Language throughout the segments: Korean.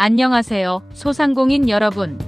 안녕하세요. 소상공인 여러분.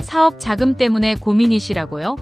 사업 자금 때문에 고민이시라고요?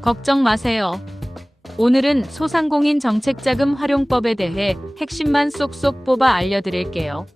걱정 마세요. 오늘은 소상공인 정책자금 활용법에 대해 핵심만 쏙쏙 뽑아 알려드릴게요.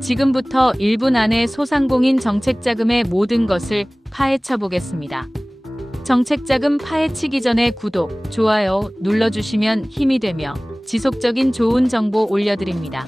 지금부터 1분 안에 소상공인 정책자금의 모든 것을 파헤쳐 보겠습니다. 정책자금 파헤치기 전에 구독, 좋아요 눌러주시면 힘이 되며 지속적인 좋은 정보 올려드립니다.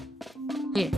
1.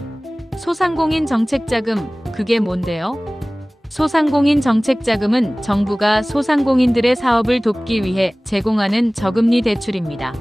소상공인 정책자금, 그게 뭔데요? 소상공인 정책 자금은 정부가 소상공인들의 사업을 돕기 위해 제공하는 저금리 대출입니다.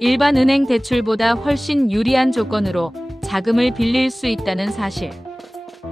일반 은행 대출보다 훨씬 유리한 조건으로 자금을 빌릴 수 있다는 사실.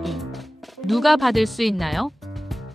2. 누가 받을 수 있나요?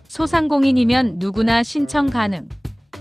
소상공인이면 누구나 신청 가능.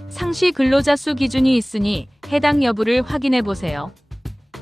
상시 근로자 수 기준이 있으니 해당 여부를 확인해 보세요.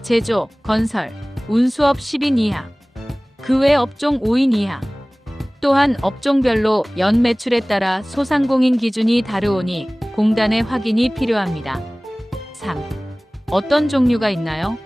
제조, 건설, 운수업 10인 이하. 그 외 업종 5인 이하. 또한 업종별로 연 매출에 따라 소상공인 기준이 다르오니 공단의 확인이 필요합니다. 3. 어떤 종류가 있나요?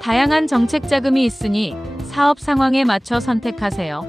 다양한 정책 자금이 있으니 사업 상황에 맞춰 선택하세요.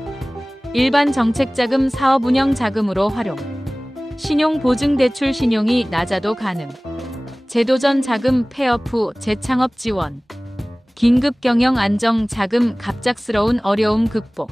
일반 정책 자금 사업 운영 자금으로 활용. 신용 보증 대출 신용이 낮아도 가능. 제도전 자금 폐업 후 재창업 지원. 긴급 경영 안정 자금 갑작스러운 어려움 극복.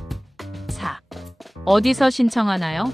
4. 어디서 신청하나요?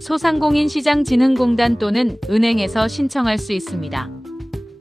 소상공인 시장진흥공단 또는 은행에서 신청할 수 있습니다.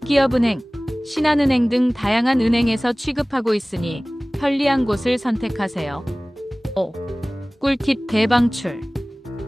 기업은행, 신한은행 등 다양한 은행에서 취급하고 있으니 편리한 곳을 선택하세요. 5. 꿀팁 대방출.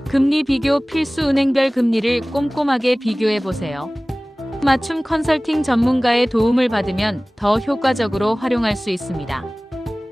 금리 비교 필수 은행별 금리를 꼼꼼하게 비교해 보세요. 맞춤 컨설팅 전문가의 도움을 받으면 더 효과적으로 활용할 수 있습니다.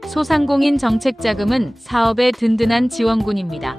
소상공인 정책 자금은 사업의 든든한 지원군입니다.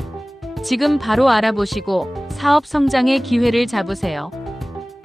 지금 바로 알아보시고 사업 성장의 기회를 잡으세요.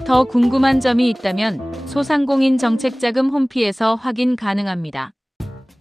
더 궁금한 점이 있다면 소상공인 정책 자금 홈피에서 확인 가능합니다.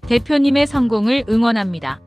대표님의 성공을 응원합니다.